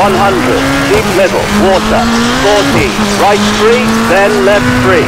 straight, go, go. 100, keep middle, water. 40, right three, then left three.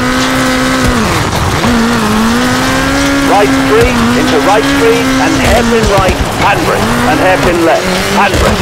Right three, into right three, and hairpin right, handbrake, and hairpin left, handbrake.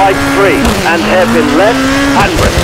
Right three, and hairpin left, handbrake.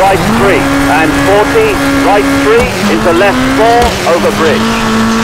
Right three, and 40, right three, into left four, over bridge.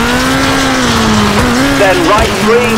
Then right three,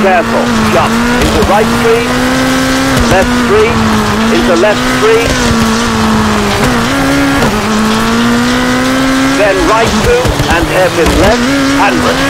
careful, jump, into right three, left three, into left three, then right two, and hairpin left, handbrake.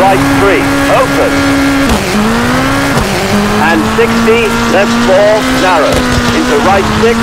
Right three, open, and 60, left four, narrow, into right six,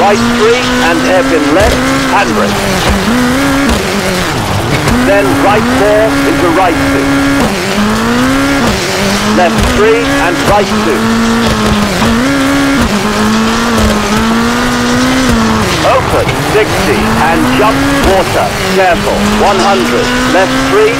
right three, and hairpin left, handbrake. Then right four, into right two. Left three, and right two. Open, 60, and jump, water, careful, 100, left three,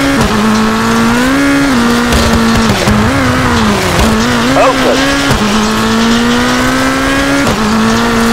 open,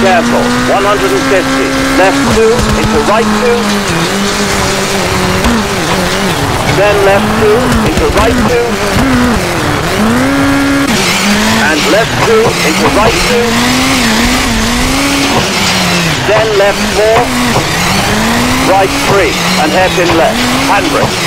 careful, 150, left two, into right two, then left two, into right two, and left two, into right two, then left four, right three, and hairpin left, handbrake.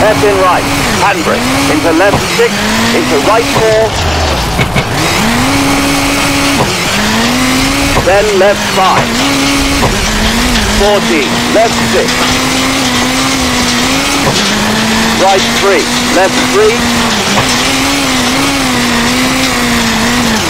Hairpin right, handbrake, into left six, into right four, then left five, 40, left six, right three, left three,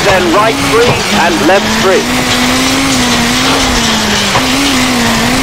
then right three and left three.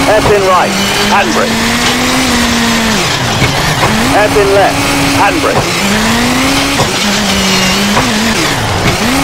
Hairpin right, handbrake. Hairpin left, handbrake.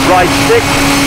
Right six,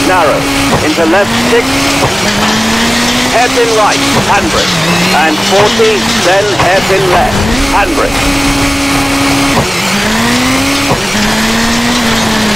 narrow. Into left six. Hairpin right, handbrake. And 40, then hairpin left, handbrake.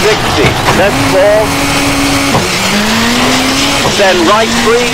60, left four, then right three,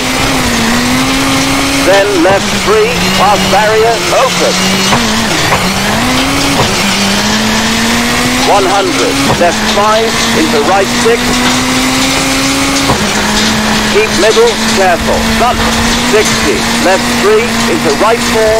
then left three, past barrier, open. 100, left five, into right six, keep middle, careful, stop, 60, left three, into right four,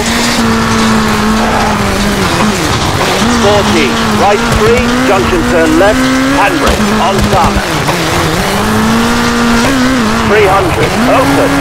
40, right three, junction turn left, handbrake, on tarmac. 300, open.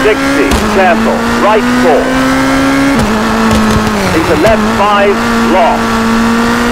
60, careful, right four. Into left five, long.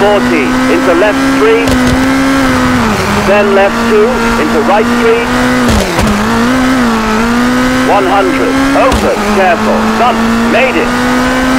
40, into left three, then left two, into right three, 100. Open. Careful. Done. Made it.